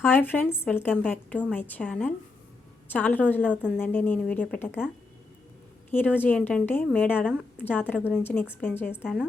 Hi friends welcome back to my channel. చాలా రోజులు అవుతుందండి నేను వీడియో పెట్టక. ఈరోజు ఏంటంటే మేడారం జాతర గురించి నేను ఎక్స్ప్లెయిన్ చేస్తాను.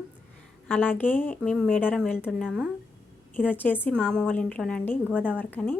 అలాగే మేము మేడారం వెళ్తున్నాము. ఇది వచ్చేసి మా అమ్మ వాళ్ళ ఇంట్లోనండి గోదావరికని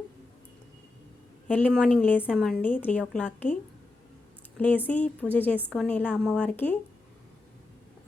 ఎర్లీ మార్నింగ్ లేసామండి త్రీ ఓ క్లాక్కి లేచి పూజ చేసుకొని ఇలా అమ్మవారికి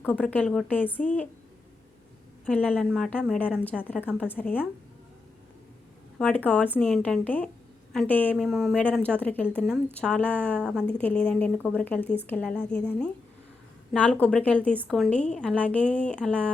కొబ్బరికాయలు కొట్టేసి వెళ్ళాలన్నమాట మేడారం జాతర కంపల్సరీగా. వాటికి కావాల్సినవి ఏంటంటే అంటే మేము మేడారం జాతరకి వెళ్తున్నాం. చాలా మందికి తెలియదండి ఎన్ని కొబ్బరికాయలు తీసుకెళ్ళాలి అది ఇదని నాలుగు కొబ్బరికాయలు తీసుకోండి. అలాగే అలా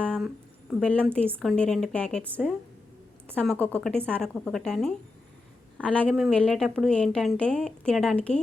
బెల్లం తీసుకోండి రెండు ప్యాకెట్స్. సమ్మకు ఒక్కొక్కటి సారకు ఒక్కొక్కటి అని. అలాగే మేము వెళ్ళేటప్పుడు ఏంటంటే తినడానికి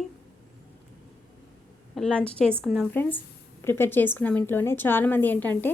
లంచ్ చేసుకున్నాం ఫ్రెండ్స్. ప్రిపేర్ చేసుకున్నాం ఇంట్లోనే. చాలామంది ఏంటంటే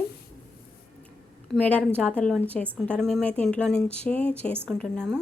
మేడారం జాతరలోనే చేసుకుంటారు. మేమైతే ఇంట్లో నుంచే చేసుకుంటున్నాము.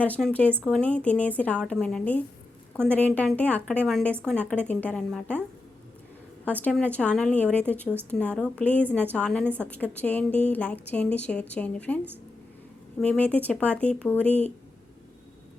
దర్శనం చేసుకొని తినేసి రావటమేనండి. కొందరు ఏంటంటే అక్కడే వండేసుకొని అక్కడే తింటారనమాట ఫస్ట్ టైం నా ఛానల్ని ఎవరైతే చూస్తున్నారో ప్లీజ్ నా ఛానల్ని సబ్స్క్రైబ్ చేయండి లైక్ చేయండి షేర్ చేయండి ఫ్రెండ్స్. మేమైతే చపాతి పూరి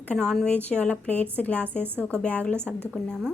ఇంకా నాన్ వెజ్ అలా ప్లేట్స్ గ్లాసెస్ ఒక బ్యాగ్లో సర్దుకున్నాము.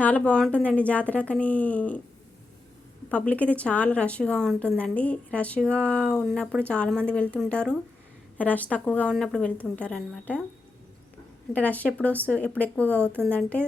చాలా బాగుంటుందండి జాతర కానీ పబ్లిక్ అయితే చాలా రష్గా ఉంటుందండి. రష్గా ఉన్నప్పుడు చాలామంది వెళ్తుంటారు. రష్ తక్కువగా ఉన్నప్పుడు వెళ్తుంటారు అనమాట అంటే రష్ ఎప్పుడు వస్తు ఎప్పుడు ఎక్కువగా అవుతుందంటే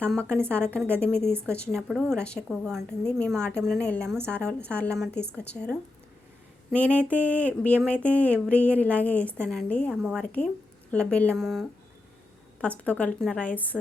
సమ్మక్కని సారక్కని గద్దె మీద తీసుకొచ్చినప్పుడు రష్ ఎక్కువగా ఉంటుంది. మేము ఆ టైంలోనే వెళ్ళాము. సార సారలమ్మని తీసుకొచ్చారు. నేనైతే బియ్యం అయితే ఎవ్రీ ఇయర్ ఇలాగే వేస్తానండి అమ్మవారికి. అలా బెల్లము పసుపుతో కలిపిన రైస్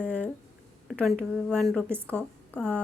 ట్వంటీ వన్ రూపీస్కో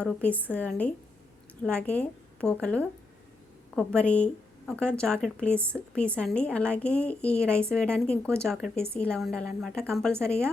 రూపీస్ అండి. అలాగే పోకలు కొబ్బరి ఒక జాకెట్ పీస్ పీస్ అండి. అలాగే ఈ రైస్ వేయడానికి ఇంకో జాకెట్ పీస్ ఇలా ఉండాలన్నమాట. కంపల్సరీగా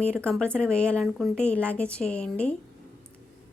మీరు కంపల్సరీ వేయాలనుకుంటే ఇలాగే చేయండి.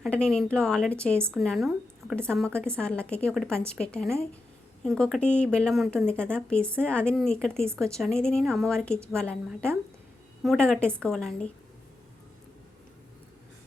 అంటే నేను ఇంట్లో ఆల్రెడీ చేసుకున్నాను. ఒకటి సమ్మక్కకి సార్లక్కకి ఒకటి పంచి పెట్టాను. ఇంకొకటి బెల్లం ఉంటుంది కదా పీస్. అది నేను ఇక్కడ తీసుకొచ్చాను. ఇది నేను అమ్మవారికి ఇవ్వాలన్నమాట. మూట కట్టేసుకోవాలండి.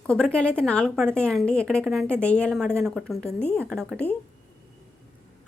కొబ్బరికాయలు అయితే నాలుగు పడతాయండి. ఎక్కడెక్కడ అంటే దెయ్యాల మడగని ఒకటి ఉంటుంది. అక్కడ ఒకటి.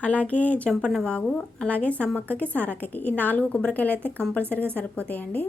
అలాగే జంపన్న వాగు అలాగే సమ్మక్కకి సారక్కకి. ఈ నాలుగు కొబ్బరికాయలు అయితే కంపల్సరీగా సరిపోతాయండి.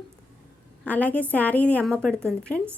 అలాగే శారీ ఇది అమ్మ పెడుతుంది ఫ్రెండ్స్.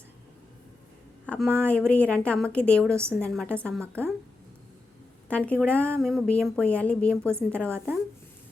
అమ్మ ఎవరి ఇయర్ అంటే అమ్మకి దేవుడు వస్తుంది అనమాట సమ్మక్క. దానికి కూడా మేము బియ్యం పోయాలి. బియ్యం పోసిన తర్వాత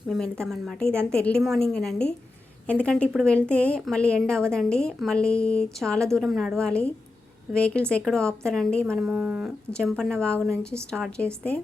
మేము వెళ్తామన్నమాట. ఇదంతా ఎర్లీ మార్నింగేనండి. ఎందుకంటే ఇప్పుడు వెళ్తే మళ్ళీ ఎండ అవ్వదండి. మళ్ళీ చాలా దూరం నడవాలి. వెహికల్స్ ఎక్కడో ఆపుతారండి. మనము జంపన్న వాగు నుంచి స్టార్ట్ చేస్తే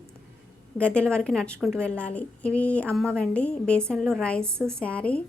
గద్దెల వరకు నడుచుకుంటూ వెళ్ళాలి. ఇవి అమ్మవండి. బేసన్లో రైస్ శారీ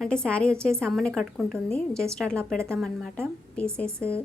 అంటే శారీ వచ్చేసి అమ్మనే కట్టుకుంటుంది. జస్ట్ అట్లా పెడతామన్నమాట. పీసెస్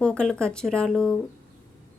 పోకలు ఖర్జూరాలు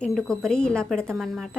ఎండు కొబ్బరి ఇలా పెడతామన్నమాట.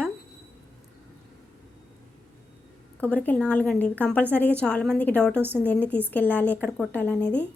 కొబ్బరికాయలు నాలుగండి. ఇవి కంపల్సరీగా చాలామందికి డౌట్ వస్తుంది. ఎన్ని తీసుకెళ్ళాలి ఎక్కడ కొట్టాలనేది.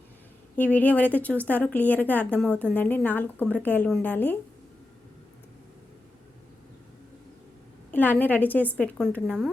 ఈ వీడియో ఎవరైతే చూస్తారో క్లియర్గా అర్థమవుతుందండి. నాలుగు కొబ్బరికాయలు ఉండాలి. ఇలా అన్నీ రెడీ చేసి పెట్టుకుంటున్నాము.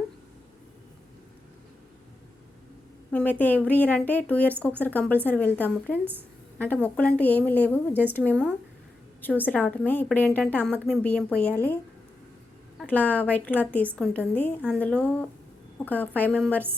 మేమైతే ఎవ్రీ ఇయర్ అంటే టూ ఇయర్స్కి ఒకసారి కంపల్సరీ వెళ్తాము ఫ్రెండ్స్. అంటే మొక్కలు అంటూ ఏమీ లేవు. జస్ట్ మేము చూసి రావటమే. ఇప్పుడు ఏంటంటే అమ్మకి మేము బియ్యం పోయాలి. అట్లా వైట్ క్లాత్ తీసుకుంటుంది. అందులో ఒక ఫైవ్ మెంబర్స్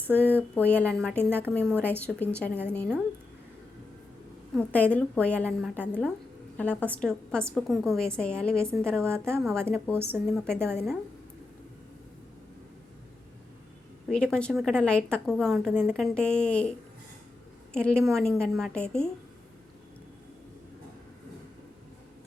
పోయాలన్నమాట. ఇందాక మేము రైస్ చూపించాను కదా నేను. ముత్తైదులు పోయాలన్నమాట అందులో. అలా ఫస్ట్ పసుపు కుంకుమ వేసేయాలి. వేసిన తర్వాత మా వదిన పోస్తుంది మా పెద్ద వదిన. వీడియో కొంచెం ఇక్కడ లైట్ తక్కువగా ఉంటుంది. ఎందుకంటే ఎర్లీ మార్నింగ్ అనమాట ఇది.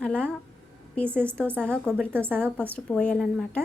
అలా పీసెస్తో సహా కొబ్బరితో సహా ఫస్ట్ పోయాలన్నమాట.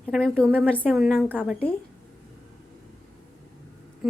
ఇక్కడ మేము టూ మెంబర్సే ఉన్నాం కాబట్టి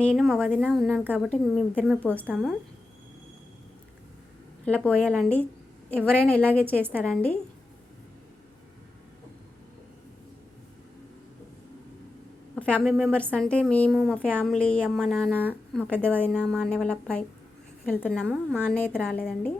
నేను మా వదిన ఉన్నాను కాబట్టి మేము ఇద్దరమే పోస్తాము. అలా పోయాలండి. ఎవరైనా ఇలాగే చేస్తారండి. మా ఫ్యామిలీ మెంబర్స్ అంటే మేము మా ఫ్యామిలీ అమ్మ నాన్న మా పెద్ద వదిన మా అన్నయ్య వాళ్ళ అబ్బాయి వెళ్తున్నాము. మా అన్నయ్య అయితే రాలేదండి.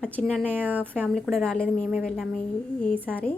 మా చిన్న అన్నయ్య ఫ్యామిలీ కూడా రాలేదు. మేమే వెళ్ళాము ఈసారి.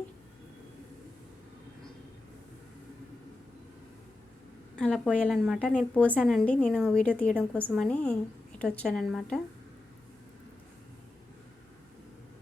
అలా పోయాలన్నమాట. నేను పోసానండి. నేను వీడియో తీయడం కోసమని ఇటు వచ్చానమాట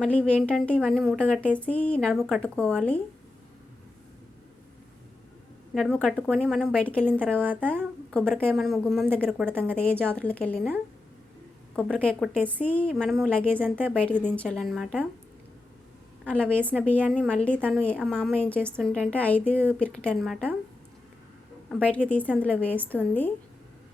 మళ్ళీ ఇవేంటంటే ఇవన్నీ మూట కట్టేసి నడుము కట్టుకోవాలి. నడుము కట్టుకొని మనం బయటికి వెళ్ళిన తర్వాత కొబ్బరికాయ మనము గుమ్మం దగ్గర కొడతాం కదా ఏ జాతరలకు వెళ్ళినా. కొబ్బరికాయ కొట్టేసి మనము లగేజ్ అంతా బయటకు దించాలన్నమాట. అలా వేసిన బియ్యాన్ని మళ్ళీ తను మా అమ్మ ఏం చేస్తుంటే ఐదు పిరికిట్ అనమాట బయటికి తీసి అందులో వేస్తుంది.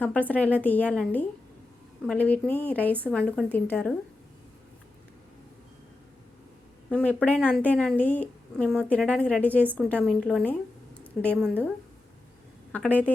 కంపల్సరీ ఇలా తీయాలండి. మళ్ళీ వీటిని రైస్ వండుకొని తింటారు. మేము ఎప్పుడైనా అంతేనండి. మేము తినడానికి రెడీ చేసుకుంటాం ఇంట్లోనే డే ముందు. అక్కడైతే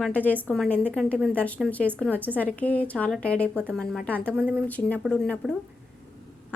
వంట చేసుకోమండి. ఎందుకంటే మేము దర్శనం చేసుకుని వచ్చేసరికి చాలా టైర్డ్ అయిపోతాం అనమాట అంతకుముందు మేము చిన్నప్పుడు ఉన్నప్పుడు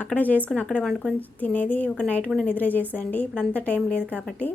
అక్కడే చేసుకుని అక్కడే వండుకొని తినేది ఒక నైట్ కూడా నిద్ర చేసేయండి ఇప్పుడు అంత టైం లేదు కాబట్టి.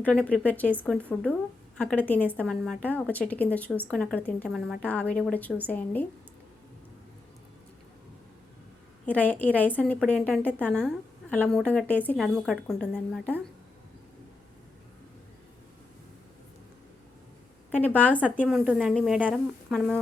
ఇంట్లోనే ప్రిపేర్ చేసుకొని ఫుడ్ అక్కడ తినేస్తామన్నమాట. ఒక చెట్టు కింద చూసుకొని అక్కడ తింటామన్నమాట. ఆ వీడియో కూడా చూసేయండి. ఈ రై ఈ రైస్ అన్ని ఇప్పుడు ఏంటంటే తన అలా మూట కట్టేసి నడుము కట్టుకుంటుంది అనమాట కానీ బాగా సత్యం ఉంటుందండి మేడారం. మనము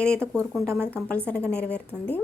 ఏదైతే కోరుకుంటామో అది కంపల్సరీగా నెరవేరుతుంది.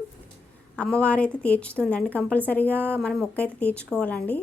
అమ్మవారు అయితే తీర్చుతుందండి. కంపల్సరీగా మనం మొక్క అయితే తీర్చుకోవాలండి.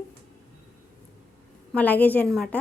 మా లగేజ్ అనమాట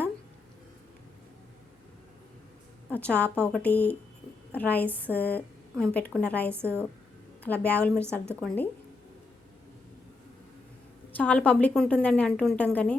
చాప ఒకటి రైస్ మేము పెట్టుకున్న రైస్ అలా బ్యాగులు మీరు సర్దుకోండి. చాలా పబ్లిక్ ఉంటుందని అంటుంటాం కానీ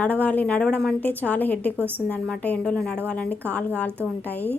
నడవాలి నడవడం అంటే చాలా హెడ్డేక్ వస్తుంది అనమాట ఎండలో నడవాలండి కాలు కాలుతూ ఉంటాయి.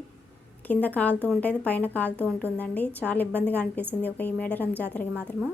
కింద కాలుతూ ఉంటుంది పైన కాలుతూ ఉంటుందండి. చాలా ఇబ్బందిగా అనిపిస్తుంది ఒక ఈ మేడరం జాతరకి మాత్రము.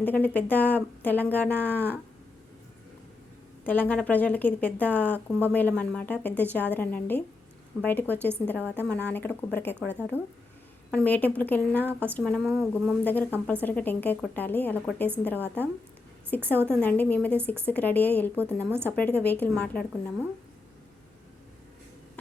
ఎందుకంటే పెద్ద తెలంగాణ తెలంగాణ ప్రజలకి ఇది పెద్ద కుంభమేళం అనమాట పెద్ద జాతరనండి బయటకు వచ్చేసిన తర్వాత మా నాన్న ఇక్కడ కొబ్బరికాయ కొడతారు మనం ఏ టెంపుల్కి వెళ్ళినా ఫస్ట్ మనము గుమ్మం దగ్గర కంపల్సరీగా టెంకాయ కొట్టాలి. అలా కొట్టేసిన తర్వాత సిక్స్ అవుతుందండి. మేమైతే సిక్స్కి రెడీ అయ్యి వెళ్ళిపోతున్నాము. సపరేట్గా వెహికల్ మాట్లాడుకున్నాము.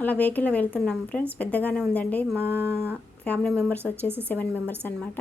అలా వెహికల్లో వెళ్తున్నాము ఫ్రెండ్స్. పెద్దగానే ఉందండి. మా ఫ్యామిలీ మెంబర్స్ వచ్చేసి సెవెన్ మెంబర్స్ అనమాట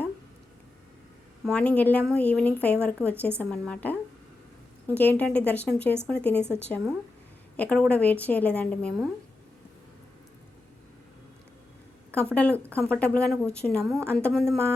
మార్నింగ్ వెళ్ళాము ఈవినింగ్ ఫైవ్ వరకు వచ్చేసామన్నమాట. ఇంకేంటంటే దర్శనం చేసుకొని తినేసి వచ్చాము. ఎక్కడ కూడా వెయిట్ చేయలేదండి మేము. కంఫర్టబుల్ కంఫర్టబుల్గానే కూర్చున్నాము. అంతకుముందు మా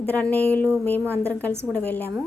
ఇద్దరు అన్నయ్యలు మేము అందరం కలిసి కూడా వెళ్ళాము.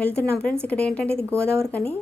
వెళ్తున్నాం ఫ్రెండ్స్. ఇక్కడ ఏంటంటే ఇది గోదావరి కని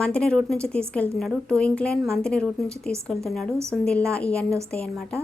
మంతిని రూట్ నుంచి తీసుకెళ్తున్నాడు. టూ ఇంక్లైన్ మంతిని రూట్ నుంచి తీసుకెళ్తున్నాడు. సుందిల్లా ఇవన్నీ వస్తాయి అన్నమాట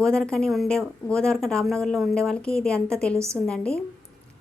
గోదావరికని ఉండే గోదావరికని రామ్నగర్లో ఉండే వాళ్ళకి ఇది అంతా తెలుస్తుందండి.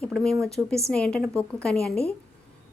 ఇప్పుడు మేము చూపిస్తున్న ఏంటంటే బొక్కు కని అండి.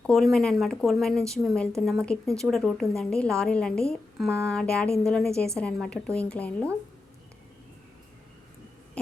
కోల్మైన్ అనమాట కోల్మైన్ నుంచి మేము వెళ్తున్నాం. మాకు ఇటు నుంచి కూడా రూట్ ఉందండి. లారీలు అండి. మా డాడీ ఇందులోనే చేశారనమాట టూ ఇంక్లైన్లో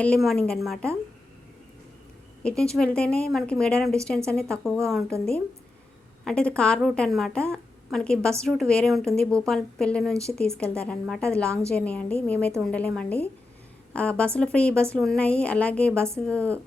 ఎర్లీ మార్నింగ్ అనమాట ఇటు నుంచి వెళ్తేనే మనకి మేడారం డిస్టెన్స్ అనేది తక్కువగా ఉంటుంది. అంటే ఇది కార్ రూట్ అనమాట మనకి బస్ రూట్ వేరే ఉంటుంది. భూపాలపల్లి నుంచి తీసుకెళ్తారనమాట అది లాంగ్ జర్నీ అండి. మేమైతే ఉండలేమండి. బస్సులు ఫ్రీ బస్సులు ఉన్నాయి. అలాగే బస్సు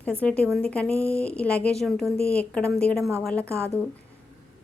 ఫెసిలిటీ ఉంది కానీ ఈ లగేజ్ ఉంటుంది. ఎక్కడం దిగడం మా వల్ల కాదు.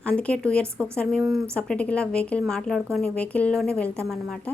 అందుకే టూ ఇయర్స్కి ఒకసారి మేము సపరేట్గా ఇలా వెహికల్ మాట్లాడుకొని వెహికల్లోనే వెళ్తామన్నమాట.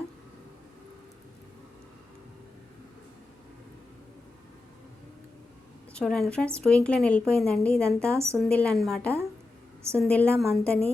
చూడండి ఫ్రెండ్స్ టూ ఇంక్లైన్ వెళ్ళిపోయిందండి. ఇదంతా సుందిల్ అనమాట సుందిల్ల మంతని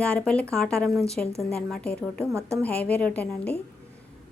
గారెపల్లి కాటారం నుంచి వెళ్తుంది అనమాట ఈ రూటు మొత్తం హైవే రూటేనండి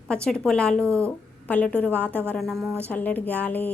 పచ్చడి పొలాలు పల్లెటూరు వాతావరణము చల్లటి గాలి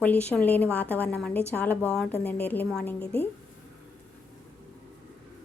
పొల్యూషన్ లేని వాతావరణం అండి. చాలా బాగుంటుందండి ఎర్లీ మార్నింగ్ ఇది.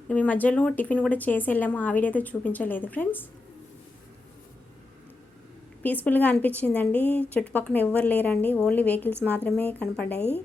ఇవి మధ్యలో టిఫిన్ కూడా చేసి వెళ్ళాము. ఆ వీడియో అయితే చూపించలేదు ఫ్రెండ్స్. పీస్ఫుల్గా అనిపించిందండి. చుట్టుపక్కల ఎవ్వరు లేరండి. ఓన్లీ వెహికల్స్ మాత్రమే కనపడ్డాయి.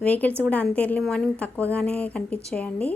వెహికల్స్ కూడా అంత ఎర్లీ మార్నింగ్ తక్కువగానే కనిపించాయండి.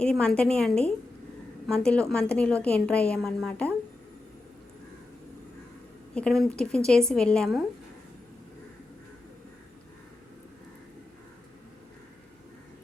ఇది మంతని అండి. మంతిలో మంతనీలోకి ఎంటర్ అయ్యామన్నమాట. ఇక్కడ మేము టిఫిన్ చేసి వెళ్ళాము.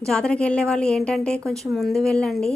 జాతరకి వెళ్ళే వాళ్ళు ఏంటంటే కొంచెం ముందు వెళ్ళండి.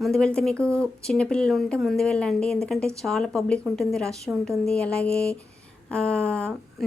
ముందు వెళ్తే మీకు చిన్నపిల్లలు ఉంటే ముందు వెళ్ళండి. ఎందుకంటే చాలా పబ్లిక్ ఉంటుంది రష్ ఉంటుంది. అలాగే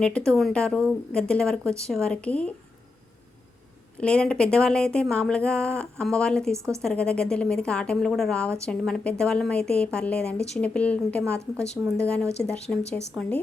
నెట్టుతూ ఉంటారు గద్దెల వరకు వచ్చే వరకు. లేదంటే పెద్దవాళ్ళు అయితే మామూలుగా అమ్మవాళ్ళని తీసుకొస్తారు కదా గద్దెల మీదకి ఆ టైంలో కూడా రావచ్చండి. మన పెద్దవాళ్ళం అయితే పర్లేదండి. చిన్నపిల్లలు ఉంటే మాత్రం కొంచెం ముందుగానే వచ్చి దర్శనం చేసుకోండి.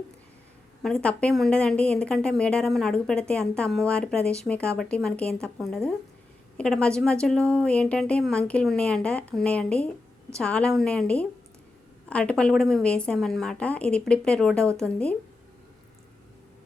మనకి తప్పేం ఉండదండి. ఎందుకంటే మేడారం అడుగు పెడితే అంత అమ్మవారి ప్రదేశమే కాబట్టి మనకి ఏం తప్పు ఉండదు. ఇక్కడ మధ్య మధ్యలో ఏంటంటే మంకీలు ఉన్నాయండ ఉన్నాయండి. చాలా ఉన్నాయండి. అరటిపళ్ళు కూడా మేము వేసామన్నమాట. ఇది ఇప్పుడిప్పుడే రోడ్ అవుతుంది.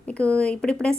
మీకు ఇప్పుడిప్పుడే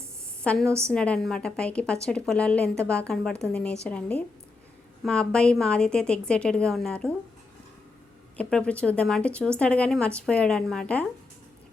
సన్ వస్తున్నాడు అనమాట పైకి పచ్చడి పొలాల్లో ఎంత బాగా కనబడుతుంది నేచర్ అండి. మా అబ్బాయి మా ఆదిత్య అయితే ఎగ్జైటెడ్గా ఉన్నారు. ఎప్పుడప్పుడు చూద్దాం. అంటే చూస్తాడు కానీ మర్చిపోయాడు అనమాట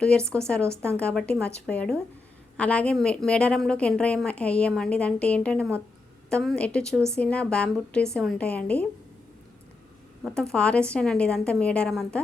టూ ఇయర్స్కి ఒకసారి వస్తాం కాబట్టి మర్చిపోయాడు. అలాగే మే మేడారంలోకి ఎంటర్ అయ్యా అయ్యామండి. ఇదంటే ఏంటంటే మొత్తం ఎటు చూసినా బ్యాంబూ ట్రీస్ ఉంటాయండి. మొత్తం ఫారెస్టేనండి ఇదంతా మేడారం అంతా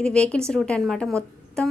ఇది వెహికల్స్ రూట్ అనమాట మొత్తం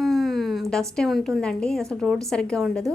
డస్టే ఉంటుందండి. అసలు రోడ్డు సరిగ్గా ఉండదు.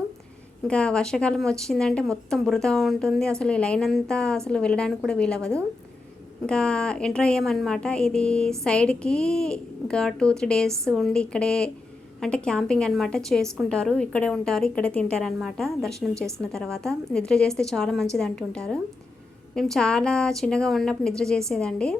ఇంకా వర్షాకాలం వచ్చిందంటే మొత్తం బురద ఉంటుంది. అసలు ఈ లైన్ అంతా అసలు వెళ్ళడానికి కూడా వీలవ్వదు. ఇంకా ఎంటర్ అయ్యామన్నమాట. ఇది సైడ్కి ఇంకా టూ త్రీ డేస్ ఉండి ఇక్కడే అంటే క్యాంపింగ్ అనమాట చేసుకుంటారు. ఇక్కడే ఉంటారు ఇక్కడే తింటారనమాట దర్శనం చేసుకున్న తర్వాత. నిద్ర చేస్తే చాలా మంచిది అంటుంటారు. మేము చాలా చిన్నగా ఉన్నప్పుడు నిద్ర చేసేదండి.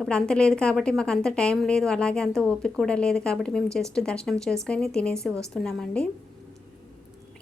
ఇప్పుడు అంత లేదు కాబట్టి మాకు అంత టైం లేదు. అలాగే అంత ఓపిక కూడా లేదు కాబట్టి మేము జస్ట్ దర్శనం చేసుకొని తినేసి వస్తున్నామండి.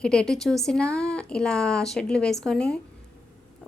ఇటు ఎటు చూసినా ఇలా షెడ్లు వేసుకొని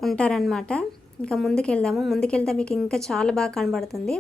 ఉంటారనమాట ఇంకా ముందుకెళ్దాము. ముందుకెళ్తే మీకు ఇంకా చాలా బాగా కనబడుతుంది.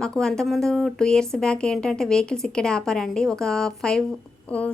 మాకు అంతకుముందు టూ ఇయర్స్ బ్యాక్ ఏంటంటే వెహికల్స్ ఇక్కడే ఆపారండి. ఒక ఫైవ్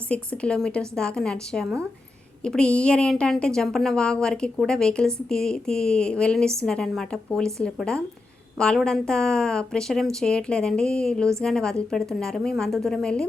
సిక్స్ కిలోమీటర్స్ దాకా నడిచాము. ఇప్పుడు ఈ ఇయర్ ఏంటంటే జంపన్న వాగు వరకు కూడా వెహికల్స్ తీ తీ వెళ్ళనిస్తున్నారనమాట పోలీసులు కూడా. వాళ్ళు కూడా అంత ప్రెషర్ ఏం చేయట్లేదండి. లూజ్గానే వదిలిపెడుతున్నారు. మేము అంత దూరం వెళ్ళి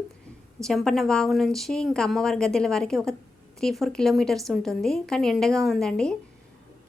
జంపన్న వాగు నుంచి ఇంకా అమ్మవారి గద్దెల వరకు ఒక త్రీ ఫోర్ కిలోమీటర్స్ ఉంటుంది. కానీ ఎండగా ఉందండి.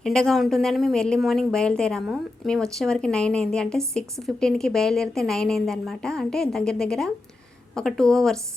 ఎండగా ఉంటుందని మేము ఎర్లీ మార్నింగ్ బయలుదేరాము. మేము వచ్చే వరకు నైన్ అయింది. అంటే సిక్స్ ఫిఫ్టీన్కి బయలుదేరితే నైన్ అయింది అనమాట అంటే దగ్గర దగ్గర ఒక టూ అవర్స్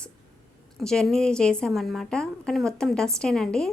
జర్నీ చేసామన్నమాట కానీ మొత్తం డస్టేనండి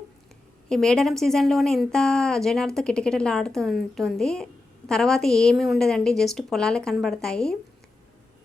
ఈ మేడారం సీజన్లోనే ఇంత జనాలతో కిటకిటలు ఆడుతూ ఉంటుంది. తర్వాత ఏమీ ఉండదండి. జస్ట్ పొలాలే కనబడతాయి.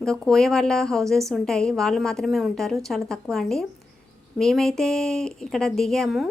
ఇంకా కోయ వాళ్ళ హౌజెస్ ఉంటాయి. వాళ్ళు మాత్రమే ఉంటారు. చాలా తక్కువ అండి. మేమైతే ఇక్కడ దిగాము.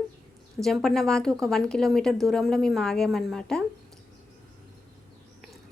జంపన్న వాకి ఒక వన్ కిలోమీటర్ దూరంలో మేము ఆగామన్నమాట.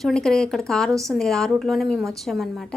చూడండి ఇక్కడ ఇక్కడ కారు వస్తుంది కదా ఆ రూట్లోనే మేము వచ్చామన్నమాట.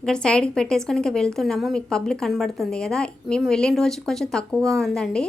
ఇక్కడ సైడ్కి పెట్టేసుకొని ఇంకా వెళ్తున్నాము. మీకు పబ్లిక్ కనబడుతుంది కదా. మేము వెళ్ళిన రోజు కొంచెం తక్కువగా ఉందండి.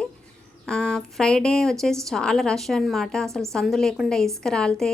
ఫ్రైడే వచ్చేసి చాలా రష్ అనమాట అసలు సందు లేకుండా ఇసుక రాలితే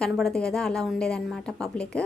కనబడదు కదా అలా ఉండేదన్నమాట పబ్లిక్.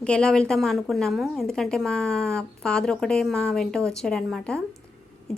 ఇంకెలా వెళ్తామో అనుకున్నాము. ఎందుకంటే మా ఫాదర్ ఒకటే మా వెంట వచ్చాడనమాట.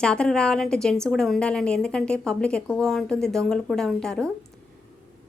జాతరకు రావాలంటే జెంట్స్ కూడా ఉండాలండి. ఎందుకంటే పబ్లిక్ ఎక్కువగా ఉంటుంది దొంగలు కూడా ఉంటారు.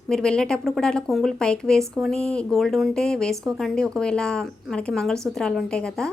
మీరు వెళ్ళేటప్పుడు కూడా అలా కొంగులు పైకి వేసుకొని గోల్డ్ ఉంటే వేసుకోకండి. ఒకవేళ మనకి మంగళసూత్రాలు ఉంటాయి కదా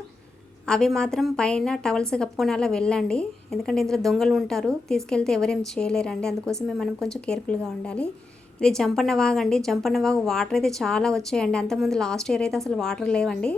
అవి మాత్రం పైన టవల్స్ కప్పుకొని అలా వెళ్ళండి. ఎందుకంటే ఇందులో దొంగలు ఉంటారు తీసుకెళ్తే ఎవరేం చేయలేరండి. అందుకోసమే మనం కొంచెం కేర్ఫుల్గా ఉండాలి. ఇది జంపన్న వాగ్ అండి. జంపన్న వాగు వాటర్ అయితే చాలా వచ్చాయండి. అంతకుముందు లాస్ట్ ఇయర్ అయితే అసలు వాటర్ లేవండి.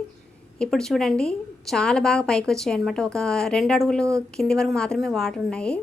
ఇప్పుడు చూడండి చాలా బాగా పైకి వచ్చాయి అనమాట ఒక రెండు అడుగులు కింది వరకు మాత్రమే వాటర్ ఉన్నాయి.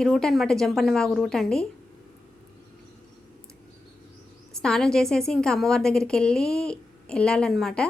ఈ రూట్ అనమాట జంపన్న వాగు రూట్ అండి. స్నానం చేసేసి ఇంకా అమ్మవారి దగ్గరికి వెళ్ళి వెళ్ళాలన్నమాట.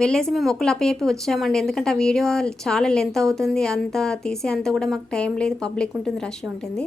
వెళ్ళేసి మేము మొక్కలు అప్పచెప్పి వచ్చామండి. ఎందుకంటే ఆ వీడియో చాలా లెంత్ అవుతుంది. అంత తీసే అంత కూడా మాకు టైం లేదు. పబ్లిక్ ఉంటుంది రష్ ఉంటుంది.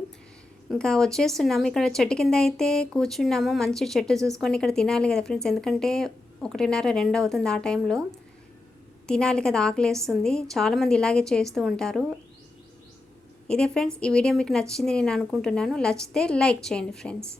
ఇంకా వచ్చేస్తున్నాము. ఇక్కడ చెట్టు కింద అయితే కూర్చున్నాము. మంచి చెట్టు చూసుకొని ఇక్కడ తినాలి కదా ఫ్రెండ్స్. ఎందుకంటే ఒకటిన్నర రెండు అవుతుంది ఆ టైంలో. తినాలి కదా ఆకలేస్తుంది. చాలామంది ఇలాగే చేస్తూ ఉంటారు. ఇదే ఫ్రెండ్స్ ఈ వీడియో మీకు నచ్చింది నేను అనుకుంటున్నాను. నచ్చితే లైక్ చేయండి ఫ్రెండ్స్.